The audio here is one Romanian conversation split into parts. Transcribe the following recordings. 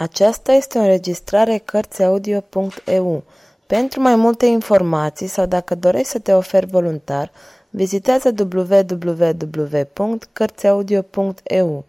Aceasta este o înregistrare Cărțiaudio.eu. Pentru mai multe informații sau dacă dorești să te oferi voluntar, vizitează www.cărțiaudio.eu.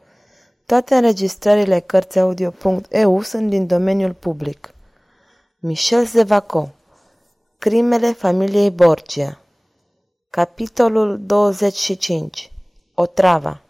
Toate înregistrările Cărțiaudio.eu sunt din domeniul public. Michel Zevaco Crimele familiei Borgia Capitolul 25 Otrava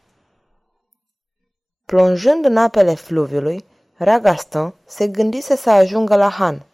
Plonjând în apele fluviului, Ragaston se gândise să ajungă la Han.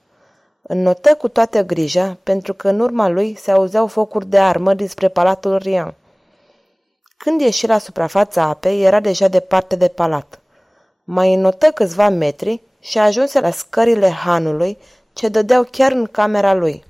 Înnotă cu toată grija, pentru că în urma lui se auzeau focuri de armă dinspre palatul Rian. Când ieși la suprafața apei, era deja departe de palat. Mai înnotă câțiva metri și ajunse la scările hanului, ce dădeau chiar în camera lui.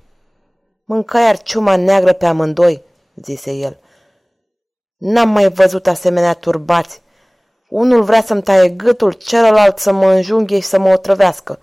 Mâncai ciuma neagră pe amândoi, zise el. N-am mai văzut asemenea turbați. Unul vrea să-mi taie gâtul, celălalt să mă înjunghe și să mă otrăvească.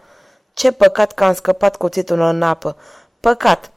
Ce păcat că am scăpat cuțitul în apă. Păcat!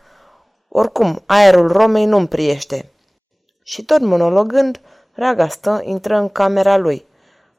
Oricum, aerul Romei nu-mi priește. Și tot monologând, Ragastă intră în camera lui.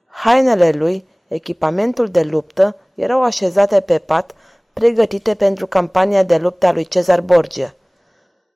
Hainele lui, echipamentul de luptă, erau așezate pe pat, pregătite pentru campania de luptă a lui Cezar Borgia.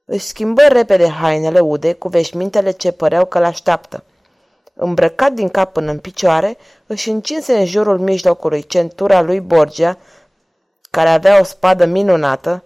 Își schimbă repede hainele ude cu veșmintele ce păreau că l-așteaptă. Îmbrăcat din cap până în picioare, își încinse în jurul mijlocului centura lui Borgia, care avea o spadă minunată,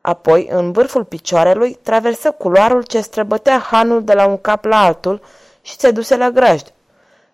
apoi, în vârful picioarelui, traversă culoarul ce străbătea hanul de la un cap la altul și se duse la grajd.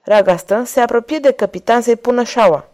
Ragastă se apropie de capitan să-i pună șaua.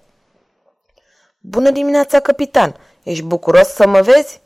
Bună dimineața, capitan! Ești bucuros să mă vezi?"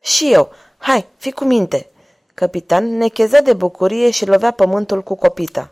Și eu. Hai, fi cu minte!" Capitan necheză de bucurie și lovea pământul cu copita.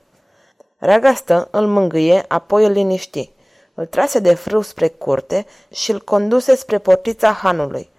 Ragastă îl mângâie, apoi îl liniști. Îl trase de frâu spre curte și îl conduse spre portița hanului.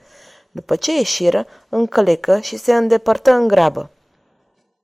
După ce ieșiră, încălecă și se îndepărtă în grabă.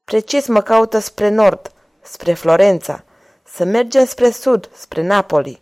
Precis mă caută spre nord, spre Florența. Să mergem spre sud, spre Napoli.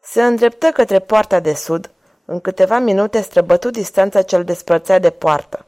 Se îndreptă către poarta de sud. În câteva minute străbătu distanța cel despărțea de poartă.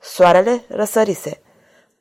Soarele răsărise.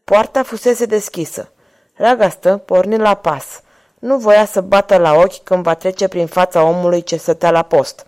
Poarta fusese deschisă. Ragastă porni la pas. Nu voia să bată la ochi când va trece prin fața omului ce stătea la post.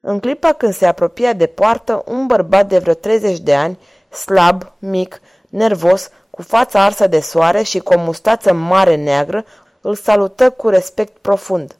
În clipa când se apropia de poartă, un bărbat de vreo 30 de ani, slab, mic, nervos, cu fața arsă de soare și cu o mustață mare neagră, îl salută cu respect profund.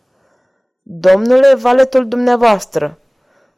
Domnule, valetul dumneavoastră!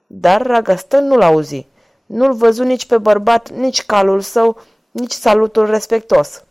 Dar Ragastă nu-l auzi. Nu-l văzu nici pe bărbat, nici calul său, nici salutul respectos.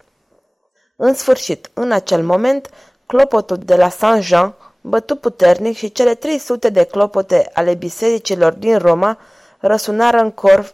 În sfârșit, în acel moment, clopotul de la Saint-Jean bătu puternic și cele 300 de clopote ale bisericilor din Roma răsunară în cor,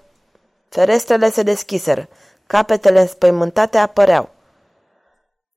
ferestrele se deschiseră, capetele înspăimântate apăreau.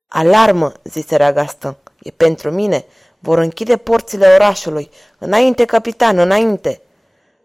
Alarmă, zise Ragastă, e pentru mine, vor închide porțile orașului. Înainte, capitan, înainte!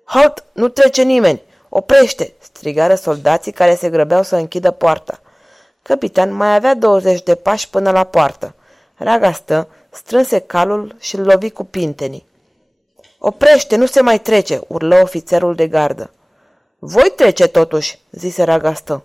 Halt, nu trece nimeni! Oprește! strigară soldații care se grăbeau să închidă poarta. Capitan mai avea 20 de pași până la poartă. Raga stă, strânse calul și îl lovi cu pintenii. Oprește, nu se mai trece, urlă ofițerul de gardă. Voi trece totuși, zise Ragastă.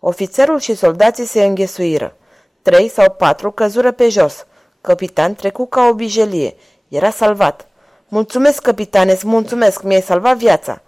Ofițerul și soldații se înghesuiră. Trei sau patru căzură pe jos. Capitan trecu ca o bijelie. Era salvat. Mulțumesc, capitane, îți mulțumesc, mi-ai salvat viața.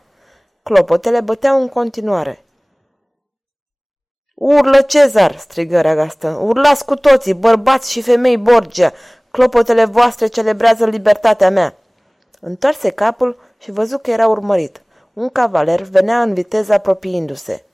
Clopotele băteau în continuare. Urlă Cezar, strigă Ragastă. Urlați cu toții, bărbați și femei Borgia. Clopotele voastre celebrează libertatea mea. Întoarse capul și văzu că era urmărit. Un cavaler venea în viteză apropiindu-se.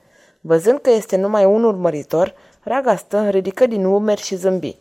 Văzând că este numai un urmăritor, Ragastă ridică din umeri și zâmbi.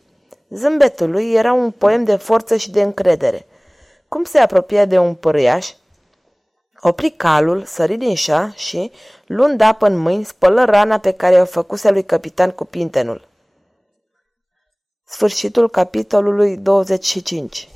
Zâmbetul lui era un poem de forță și de încredere. Cum se apropia de un părâiaș, Opri calul, sări din șa și, luând apă în mâini, spălă rana pe care o făcuse lui capitan cu pintenul. Sfârșitul capitolului 25